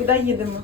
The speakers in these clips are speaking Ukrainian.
Куди їдемо?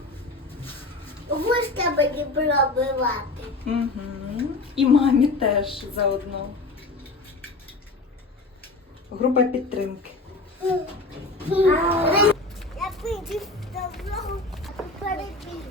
Гуска мені пробивати. Угу. І мамі теж заодно. Група підтримки. Я піду давно перепів.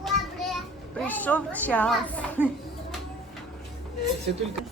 Добре. Прийшов час. Це тільки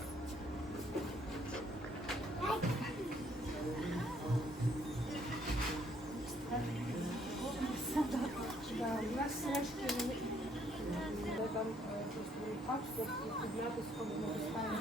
там просто капсулу підняти з кого ми на саму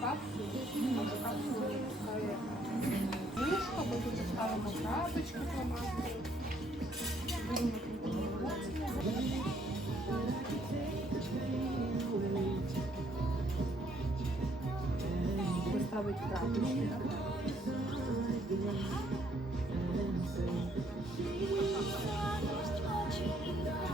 капсулу, а капсулу пускає вишка, потім поставимо крапочку фломастером. Поставить крапочку. Ти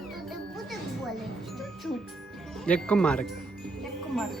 Тут не буде боляче. Чуть. як комарик. Як комарик.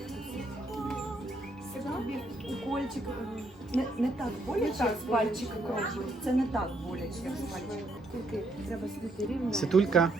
Собі укольчик. е, Не, не так боляче, як з пальчика кров. Це не так боляче, як з пальчика. Тільки треба сидіти рівно. Світулька,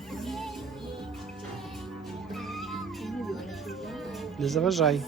не заважай.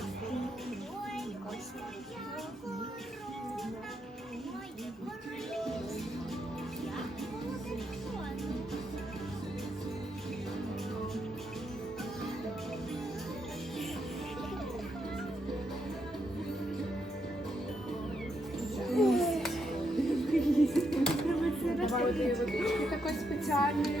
Давай однієї водички такої спеціальної.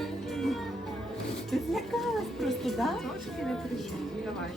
Ти злякалась просто, так? Трошки не кричи. Давай.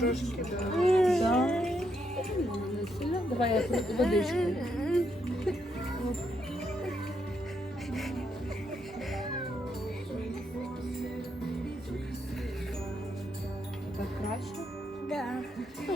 Трошки, да. Давай я водичку. Так краще. Да.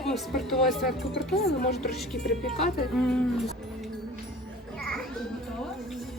Ну, спиртова сверху притулена, але може трошечки припікати.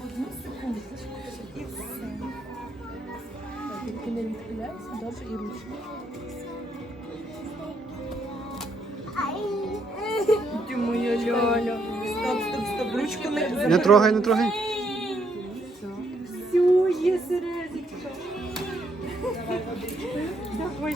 Одну секундочку. І все. Тільки не відхиляйся, добре, і ручно. Ти моя ляля. Стоп, стоп, стоп. Ручку не Не трогай, не трогай.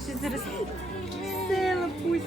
Ще зараз. Все, лапусь.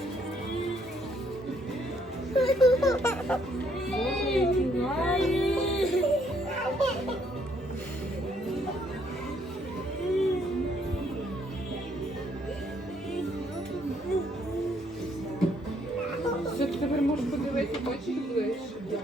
Тепер можеш подивитися очі ближче.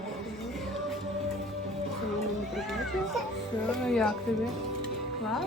Все, як тобі? Клас?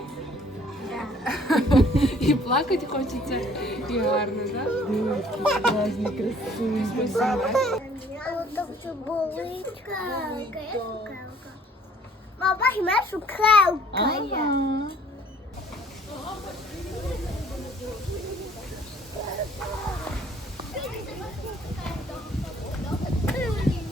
І плакати хочеться, і гарно, так? Класні, красиві. Мама, хіба що кревка є? Ага.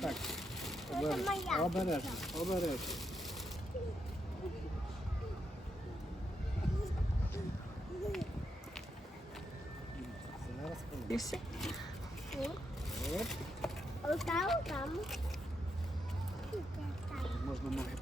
Так, обережно, обережно, обережно. Зараз І все. Отам, там. можна ноги